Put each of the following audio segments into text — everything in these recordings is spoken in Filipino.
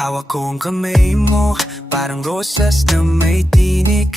Hawak ko ang kamay mo. Parang rosas na may tinik.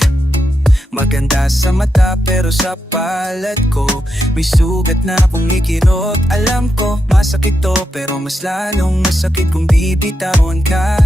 Maganda sa mata pero sa palad ko. May sugat na pumikirot Alam ko masakit to pero mas lalong masakit kung bibitawan ka.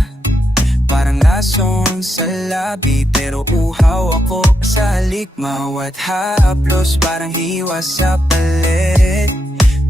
Parang lason sa labi Pero uhaw ako. Sa halik Mawat haplos parang hiwa sa palit.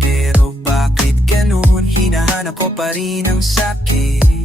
Pero bakit ganun? Hinahanap ko pa rin ang sakit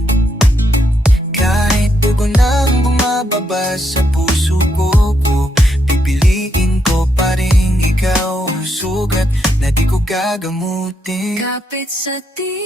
ang bumababa sa puso ko po. Pipiliin ko pa rin ikaw Sugat na di ko gagamutin. Kapit sa di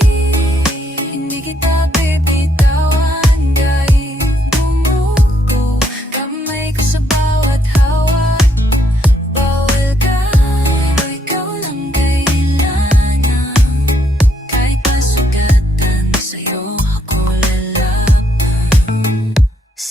Hindi kita bibitawan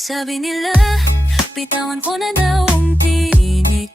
Sabi nila Bitawan ko na daw ang tinik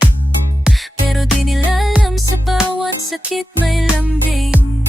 pero di nila alam sa bawat sakit may lambing.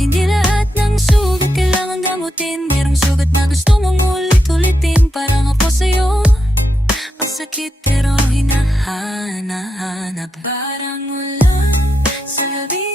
Hindi lahat ng sugat kailangan gamutin. Merong sugat na gusto mong ulit-ulitin. Parang ako sa'yo Masakit pero hinahanap Parang ulan sa gabi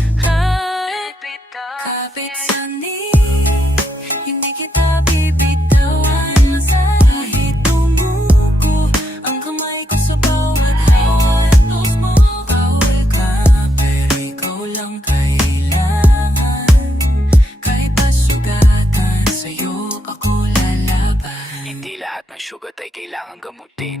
ang sugat ay kailangan gamutin.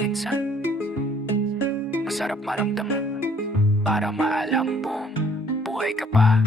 Minsan, masarap maramdaman para maalam mong buhay ka pa.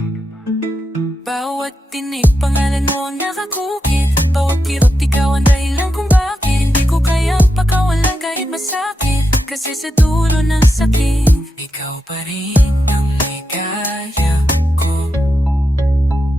Bawat tinig, pangalan mo ang nakakukit Bawat kirot, ikaw ang dahilan kung bakit Di ko kayang pakawalan kahit masakit Kasi sa dulo ng sakit Ikaw pa rin ang ligaya ko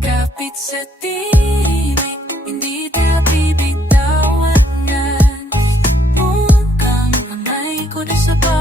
Kapit sa tingin corazón es apagado.